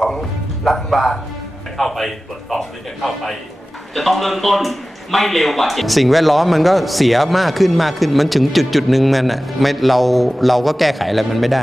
ของรัฐบาลจะเข้าไปตรวจสอบหรือจะเข้าไป จะต้องเริ่มต้นไม่เร็วกว่าเจ็ดสิ่งแวดล้อมมันก็เสียมากขึ้นมากขึ้นมันถึงจุดจุดหนึ่งมันอะไม่เราเราก็แก้ไขอะไรมันไม่ได้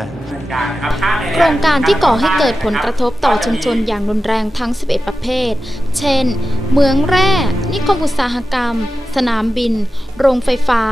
โครงการที่ก่อให้เกิดผลกระทบต่อชุมชนอย่างรุนแรงทั้ง 11 ประเภท เช่น เมืองแร่ นิคมอุตสาหกรรม สนามบิน โรงไฟฟ้า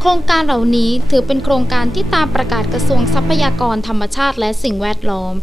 โครงการเหล่านี้ถือเป็นโครงการที่ตามประกาศกระทรวงทรัพยากรธรรมชาติและสิ่งแวดล้อม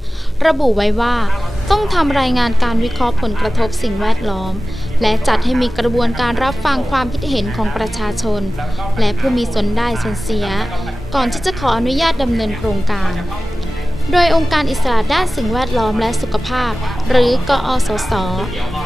ระบุไว้ว่า ต้องทำรายงานการวิเคราะห์ผลกระทบสิ่งแวดล้อม และจัดให้มีกระบวนการรับฟังความคิดเห็นของประชาชน และผู้มีส่วนได้ส่วนเสีย ก่อนที่จะขออนุญาตดำเนินโครงการ โดยองค์การอิสระด้านสิ่งแวดล้อมและสุขภาพ หรือกอสส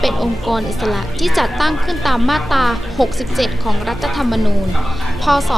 เป็นองค์กรอิสระที่จัดตั้งขึ้นตามมาตรา 67 ของรัฐธรรมนูญ พศ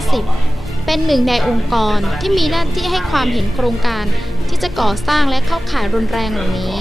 2550 เป็นหนึ่งในองค์กรที่มีหน้าที่ให้ความเห็นโครงการที่จะก่อสร้างและเข้าข่ายรุนแรงเหล่านี้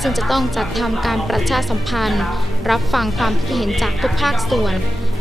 ซึ่งจะต้องจัดทำการประชาสัมพันธ์ รับฟังความคิดเห็นจากทุกภาคส่วน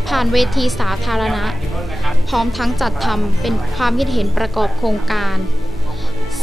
ผ่านเวทีสาธารณะ พร้อมทั้งจัดทำเป็นความคิดเห็นประกอบโครงการ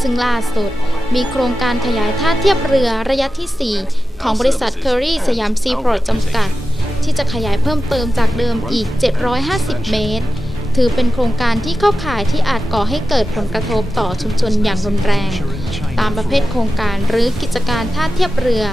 ซึ่งล่าสุดมีโครงการขยายท่าเทียบเรือระยะที่ 4 ของบริษัทเคอรี่สยามซีพอร์ตจำกัด ที่จะขยายเพิ่มเติมจากเดิมอีก 750 เมตร ถือเป็นโครงการที่เข้าข่ายที่อาจก่อให้เกิดผลกระทบต่อชุมชนอย่างรุนแรง ตามประเภทโครงการหรือกิจการท่าเทียบเรือ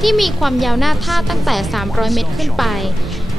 ที่มีความยาวหน้าท่าตั้งแต่ 300 เมตรขึ้นไป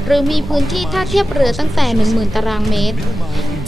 หรือมีพื้นที่ท่าเทียบเรือตั้งแต่ 10,000 ตารางเมตร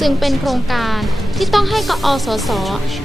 จึงเป็นโครงการที่ต้องให้กอสส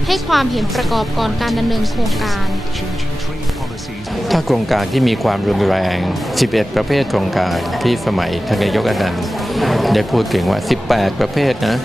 ให้ความเห็นประกอบก่อนการดำเนินโครงการถ้าโครงการที่มีความรุนแรง 11 ประเภทโครงการที่สมัยทานนายกอนันต์ได้พูดถึงว่า 18 ประเภทนะ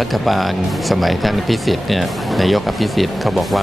รัฐบาลสมัยท่านพิสิทธิ์เนี่ยนายกอภิสิทธิ์เขาบอกว่า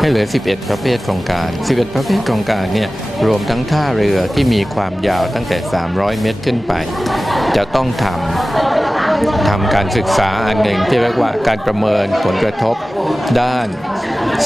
ให้เหลือ 11 ประเภทโครงการ 11 ประเภทโครงการเนี่ยรวมทั้งท่าเรือที่มีความยาวตั้งแต่ 300 เมตรขึ้นไป จะต้องทำ ทำการศึกษาอันหนึ่งที่เรียกว่าการประเมินผลกระทบด้าน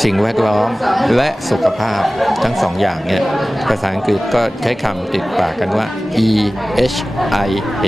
สิ่งแวดล้อมและสุขภาพทั้งสองอย่างเนี่ยภาษาอังกฤษก็ใช้คำติดปากกันว่า E H I A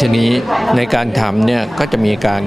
ทีนี้ในการทำเนี่ยก็จะมีการ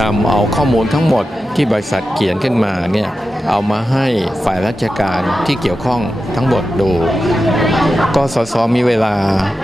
นำเอาข้อมูลทั้งหมดที่บริษัทเขียนขึ้นมาเนี่ย เอามาให้ฝ่ายราชการที่เกี่ยวข้องทั้งหมดดู ก็สศมีเวลา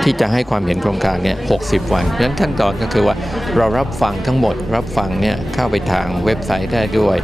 ที่จะให้ความเห็นโครงการเนี่ย60 วัน เพราะฉะนั้นขั้นตอนก็คือว่าเรารับฟังทั้งหมด รับฟังเนี่ยเข้าไปทางเว็บไซต์ได้ด้วย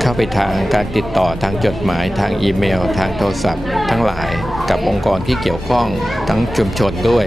เข้าไปทางการติดต่อทางจดหมาย ทางอีเมล ทางโทรศัพท์ ทั้งหลายกับองค์กรที่เกี่ยวข้องทั้งชุมชนด้วย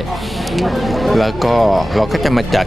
แล้วก็เราก็จะมาจัด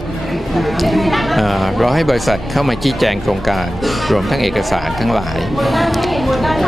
เราให้บริษัทเข้ามาชี้แจงโครงการรวมทั้งเอกสารทั้งหลาย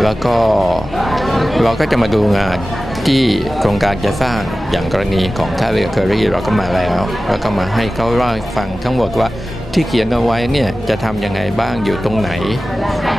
แล้วก็เราก็จะมาดูงาน ที่โครงการจะสร้างอย่างกรณีของท่าเรือเคอรี่เราก็มาแล้วแล้วก็มาให้เขาเล่าฟังทั้งหมดว่าที่เขียนเอาไว้เนี่ยจะทำยังไงบ้างอยู่ตรงไหน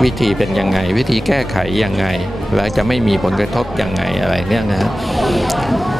วิธีเป็นยังไง วิธีแก้ไขยังไง แล้วจะไม่มีผลกระทบยังไงอะไรเนี่ยนะฮะ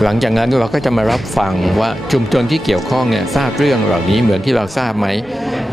หลังจากนั้นเราก็จะมารับฟังว่าชุมชนที่เกี่ยวข้องเนี่ยทราบเรื่องเหล่านี้เหมือนที่เราทราบไหม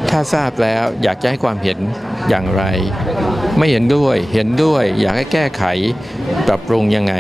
ถ้าทราบแล้วอยากจะให้ความเห็น อย่างไร ไม่เห็นด้วยเห็นด้วยอยากให้แก้ไขปรับปรุงยังไง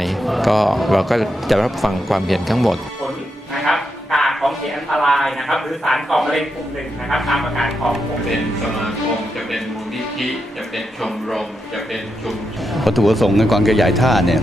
ก็เราก็จะรับฟังความเห็นทั้งหมดผลนะครับกาดของเสียอันตรายนะครับ หรือสารก่อมะเร็งกลุ่มหนึ่งนะครับตามประกาศของกรมเป็นสมาคมจะเป็นมูลนิธิจะเป็นชมรมจะเป็นชุมวัตถุประสงค์ในการขยายท่าเนี่ย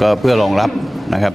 ก็เพื่อรองรับนะครับ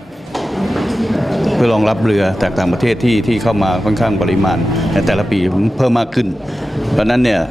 เพื่อรองรับเรือจากต่างประเทศที่ที่เข้ามาค่อนข้างปริมาณในแต่ละปีเพิ่มมากขึ้น เพราะฉะนั้นเนี่ย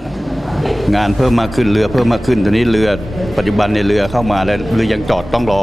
งานเพิ่มมากขึ้นเรือเพิ่มมากขึ้นตอนนี้เรือปัจจุบันในเรือเข้ามาแล้วเรือยังจอดต้องรอ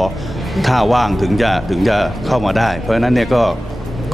ท่าว่างถึงจะถึงจะเข้ามาได้ เพราะฉะนั้นเนี่ยก็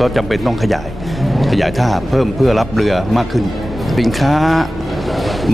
ก็จำเป็นต้องขยายขยายท่าเพิ่มเพื่อรับเรือมากขึ้น สินค้า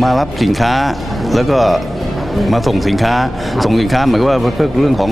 มารับสินค้าแล้วก็มาส่งสินค้า ส่งสินค้าหมายว่าเพื่อเรื่องของ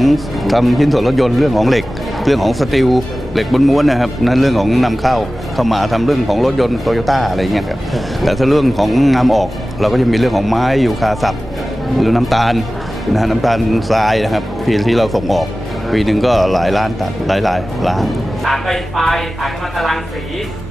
ทำชิ้นส่วนรถยนต์เรื่องของเหล็ก เรื่องของสตีลเหล็กม้วนๆนะครับนั่นเรื่องของนำเข้า เข้ามาทำเรื่องของรถยนต์โตโยต้าอะไรเงี้ยครับแต่ถ้าเรื่องของนำออกเราก็จะมีเรื่องของไม้ยูคาสับหรือน้ำตาลนะฮะน้ำตาลทรายนะครับที่ที่เราส่งออก ปีหนึ่งก็หลายล้านตันหลายหลายๆล้านสารไฟไฟสารกัมมันตรังสี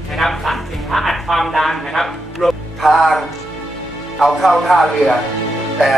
นะครับสารสินค้าอัดความดันนะครับรวมทางเอาเข้าท่าเรือ แต่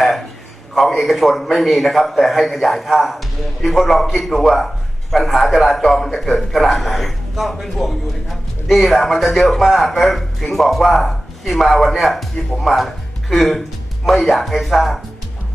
ของเอกชนไม่มีนะครับ แต่ให้ขยายท่าพี่พลลองคิดดูว่า ปัญหาจราจรมันจะเกิดขนาดไหน ก็เป็นห่วงอยู่นะครับ นี่แหละมันจะเยอะมากแล้วถึงบอกว่าที่มาวันเนี้ยที่ผมมาเนี่ยคือไม่อยากให้สร้าง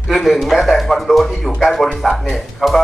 คือหนึ่งแม้แต่คอนโดที่อยู่ใกล้บริษัทเนี่ยเขาก็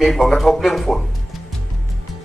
มีผลกระทบเรื่องฝุ่น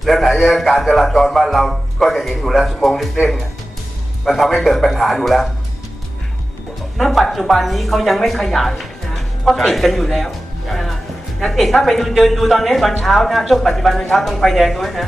แล้วไหนจะการจราจรบ้านเราก็จะเห็นอยู่แล้วชั่วโมงเร่งๆเนี่ยมันทำให้เกิดปัญหาอยู่แล้ว ณปัจจุบันนี้เขายังไม่ขยายนะเพราะติดกันอยู่แล้วนะ นะติดถ้าไปดูเดินดูตอนนี้ตอนเช้านะช่วงปัจจุบันตอนเช้าตรงไฟแดงด้วยนะ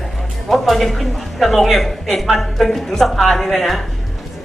รถตอนยังขึ้นจะลงเนี่ยติดมาจนถึงสะพานนี่เลยนะ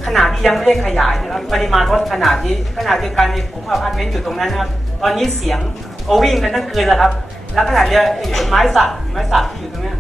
ขนาดที่ยังไม่ได้ขยายนะครับปริมาณรถขนาดนี้ขนาดเดียวกันในผมอพาร์ตเมนต์อยู่ตรงนั้นนะครับตอนนี้เสียงเขาวิ่งกันทั้งคืนแล้วครับ แล้วขนาดเรือไอ้ไม้สักไม้สักที่อยู่ตรงนี้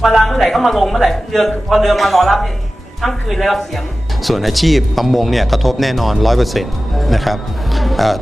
เวลาเมื่อไหร่เขามาลงเมื่อไหร่เรือพอเรือมารอรับเนี่ยทั้งคืนเลยครับเสียง ส่วนอาชีพประมงเนี่ยกระทบแน่นอน100%นต์นะครับ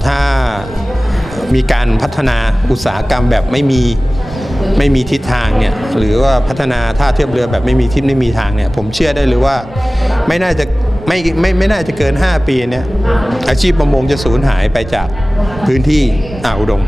ถ้า มีการพัฒนาอุตสาหกรรมแบบไม่มีไม่มีทิศทางเนี่ยหรือว่าพัฒนาท่าเทียบเรือแบบไม่มีทิศไม่มีทางเนี่ยผมเชื่อได้เลยว่าไม่น่าจะไม่ไม่ไม่น่าจะเกิน 5 ปีเนี่ยอาชีพประมงจะสูญหายไปจากพื้นที่อ่าวอุดม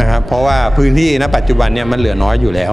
นะครับเพราะว่าพื้นที่ณปัจจุบันเนี่ยมันเหลือน้อยอยู่แล้ว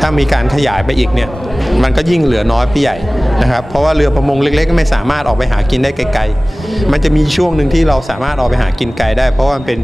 ถ้ามีการขยายไปอีกเนี่ยมันก็ยิ่งเหลือน้อยพี่ใหญ่ นะครับเพราะว่าเรือประมงเล็กๆก็ไม่สามารถออกไปหากินได้ไกลๆ มันจะมีช่วงหนึ่งที่เราสามารถออกไปหากินไกลได้ เพราะว่ามันเป็น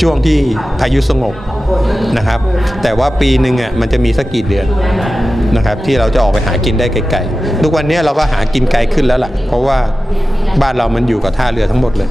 ช่วงที่พายุสงบนะครับ แต่ว่าปีหนึ่งอะมันจะมีสักกี่เดือนนะครับที่เราจะออกไปหากินได้ไกลๆทุกวันนี้เราก็หากินไกลขึ้นแล้วล่ะ เพราะว่าบ้านเรามันอยู่กับท่าเรือทั้งหมดเลย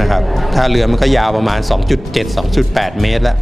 นะครับท่าเรือมันก็ยาวประมาณ 2.7 2.8 เมตรแล้ว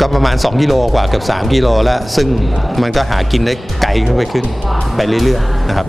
ก็ประมาณ 2 กิโลกว่าเกือบ 3 กิโลแล้ว ซึ่งมันก็หากินได้ไกลขึ้นไปขึ้นไปเรื่อยๆนะครับ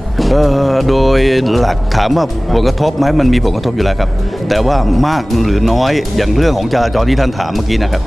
โดยหลักถามว่าผลกระทบไหมมันมีผลกระทบอยู่แล้วครับ แต่ว่ามากหรือน้อยอย่างเรื่องของจราจรที่ท่านถามเมื่อกี้นะครับ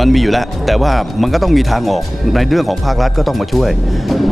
มันมีอยู่แล้ว แต่ว่ามันก็ต้องมีทางออกในเรื่องของภาครัฐก็ต้องมาช่วย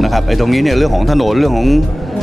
นะครับไอ้ตรงนี้เนี่ยเรื่องของถนนเรื่องของ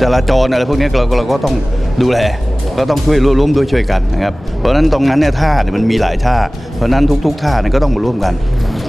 จราจรอะไรพวกนี้เราเราก็ต้องดูแล ก็ต้องช่วยร่วมด้วยช่วยกันนะครับเพราะฉะนั้นตรงนั้นเนี่ยท่าเนี่ยมันมีหลายท่า เพราะนั้นทุก ๆ ท่าเนี่ยก็ต้องมาร่วมกัน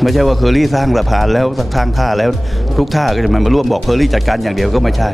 ไม่ใช่ว่าเคอรี่สร้างสะพานแล้วทางท่าแล้วทุกท่าก็จะมาร่วมบอกเคอรี่จัดการอย่างเดียวก็ไม่ใช่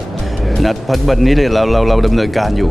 นะเพราะวันนี้เนี่ยเราเราเราดำเนินการอยู่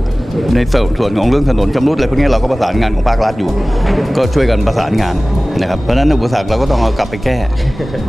ในส่วนส่วนของเรื่องถนนชำรุดอะไรพวกนี้เราก็ประสานงานของภาครัฐอยู่ ก็ช่วยกันประสานงานนะครับเพราะฉะนั้นอุปสรรคเราก็ต้องเอากลับไปแก้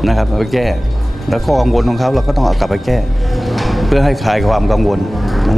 นะครับเอาไปแก้ แล้วข้อกังวลของเขาเราก็ต้องเอากลับไปแก้ เพื่อให้คลายความกังวล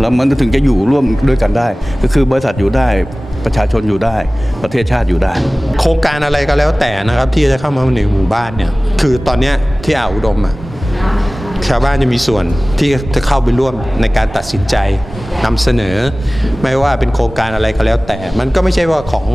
แล้วมันถึงจะอยู่ร่วมด้วยกันได้ ก็คือบริษัทอยู่ได้ประชาชนอยู่ได้ประเทศชาติอยู่ได้ โครงการอะไรก็แล้วแต่นะครับ ที่จะเข้ามาในหมู่บ้านเนี่ยคือตอนนี้ที่อ่าวอุดมอะชาวบ้านจะมีส่วนที่จะเข้าไปร่วมในการตัดสินใจนำเสนอ ไม่ว่าเป็นโครงการอะไรก็แล้วแต่ มันก็ไม่ใช่ว่าของ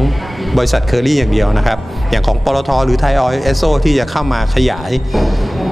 บริษัทเคอรี่อย่างเดียวนะครับ อย่างของปตทหรือไทยออยเอสโซที่จะเข้ามาขยาย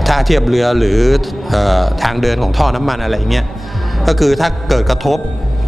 ท่าเทียบเรือหรือออทางเดินของท่อน้ำมันอะไรเงี้ย ก็คือถ้าเกิดกระทบ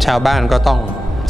ชาวบ้านก็ต้อง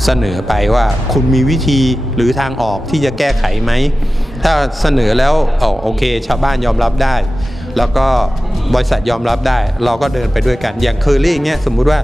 เสนอไปว่าคุณมีวิธีหรือทางออกที่จะแก้ไขไหม ถ้าเสนอแล้วอ๋อโอเค ชาวบ้านยอมรับได้ แล้วก็บริษัทยอมรับได้ เราก็เดินไปด้วยกัน อย่างเคอรี่เงี้ยสมมุติว่า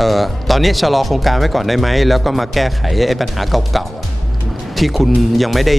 ออตอนนี้ชะลอโครงการไว้ก่อนได้ไหม แล้วก็มาแก้ไขไอ้ปัญหาเก่าๆที่คุณยังไม่ได้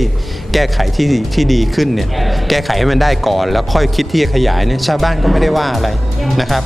แก้ไขที่ที่ดีขึ้นเนี่ยแก้ไขให้มันได้ก่อน แล้วค่อยคิดที่จะขยายเนี่ยชาวบ้านก็ไม่ได้ว่าอะไรนะครับ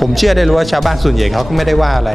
ผมเชื่อได้เลยว่าชาวบ้านส่วนใหญ่เขาก็ไม่ได้ว่าอะไร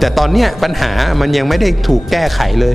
แต่ตอนเนี้ยปัญหามันยังไม่ได้ถูกแก้ไขเลย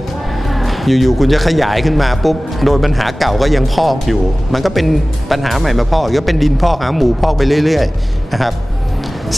อยู่ๆคุณจะขยายขึ้นมาปุ๊บโดยปัญหาเก่าก็ยังพอกอยู่ มันก็เป็นปัญหาใหม่มาพอกก็เป็นดินพอกหาหมูพอกไปเรื่อยๆนะครับ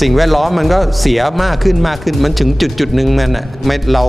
สิ่งแวดล้อมมันก็เสียมากขึ้นมากขึ้นมันถึงจุดจุดหนึ่งมันอะไม่เรา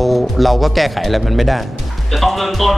เราก็แก้ไขอะไรมันไม่ได้ จะต้องเริ่มต้น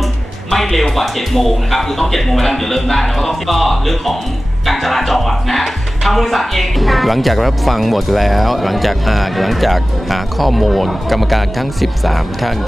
ไม่เร็วกว่า7โมงนะครับคือต้อง7โมงไปแล้วเดี๋ยวเริ่มได้แล้วก็ต้องก็เรื่องของการจราจรนะฮะางบริษัทเอง หลังจากรับฟังหมดแล้ว หลังจากอ่านหลังจากหาข้อมูล กรรมการทั้ง 13 ท่าน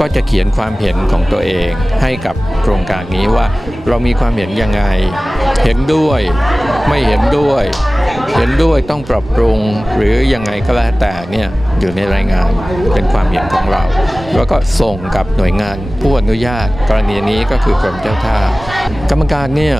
ก็จะเขียนความเห็นของตัวเอง ให้กับโครงการนี้ว่าเรามีความเห็นยังไง เห็นด้วยไม่เห็นด้วย เห็นด้วยต้องปรับปรุงหรือยังไงก็แล้วแต่เนี่ยอยู่ในรายงานเป็นความเห็นของเรา แล้วก็ส่งกับหน่วยงานผู้อนุญาตกรณีนี้ก็คือกรมเจ้าท่ากรรมการเนี่ย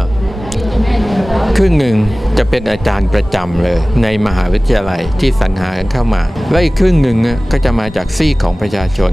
ครึ่งหนึ่งจะเป็นอาจารย์ประจำเลยในมหาวิทยาลัยที่สรรหากันเข้ามา และอีกครึ่งหนึ่งก็จะมาจากซีกของประชาชน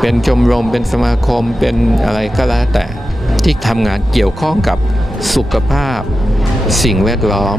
เป็นชมรมเป็นสมาคมเป็นอะไรก็แล้วแต่ที่ทำงานเกี่ยวข้องกับสุขภาพ สิ่งแวดล้อม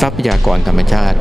ทรัพยากรธรรมชาติ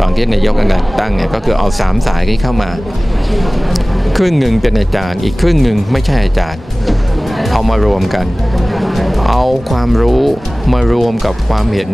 ตอนที่นายกอันดับตั้งเนี่ยก็คือเอาสามสายนี้เข้ามา ครึ่งหนึ่งเป็นอาจารย์ อีกครึ่งหนึ่งไม่ใช่อาจารย์ เอามารวมกัน เอาความรู้มารวมกับความเห็น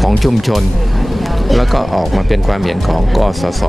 ของชุมชน แล้วก็ออกมาเป็นความเห็นของกสศ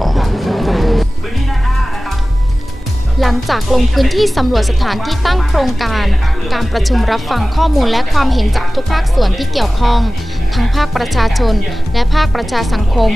หลังจากลงพื้นที่สำรวจสถานที่ตั้งโครงการ การประชุมรับฟังข้อมูลและความเห็นจากทุกภาคส่วนที่เกี่ยวข้อง ทั้งภาคประชาชน และภาคประชาสังคม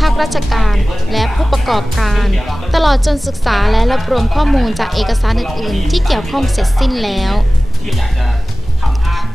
ภาคราชการและผู้ประกอบการ ตลอดจนศึกษาและรวบรวมข้อมูลจากเอกสารอื่น ๆ ที่เกี่ยวข้องเสร็จสิ้นแล้ว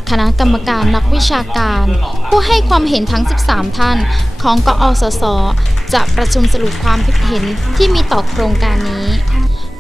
คณะกรรมการนักวิชาการ ผู้ให้ความเห็นทั้ง 13 ท่าน ของกอสส จะประชุมสรุปความคิดเห็นที่มีต่อโครงการนี้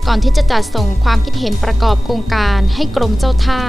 ก่อนที่จะจัดส่งความคิดเห็นประกอบโครงการให้กรมเจ้าท่า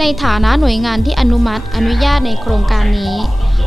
ในฐานะหน่วยงานที่อนุมัติอนุญาตในโครงการนี้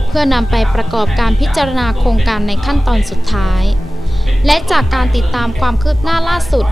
เพื่อนำไปประกอบการพิจารณาโครงการในขั้นตอนสุดท้ายและจากการติดตามความคืบหน้าล่าสุด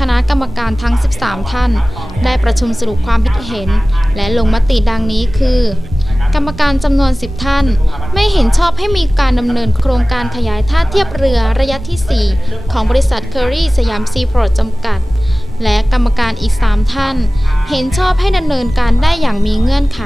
คณะกรรมการทั้ง 13 ท่าน ได้ประชุมสรุปความคิดเห็น และลงมติดังนี้คือ กรรมการจำนวน 10 ท่าน ไม่เห็นชอบให้มีการดำเนินโครงการขยายท่าเทียบเรือระยะที่ 4 ของบริษัทเคอรี่สยามซีพอร์ตจำกัด และกรรมการอีก 3 ท่าน เห็นชอบให้ดำเนินการได้อย่างมีเงื่อนไข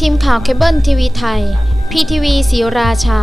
ทีมข่าวเคเบิลทีวีไทยพีทีวีศรีราชา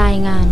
รายงาน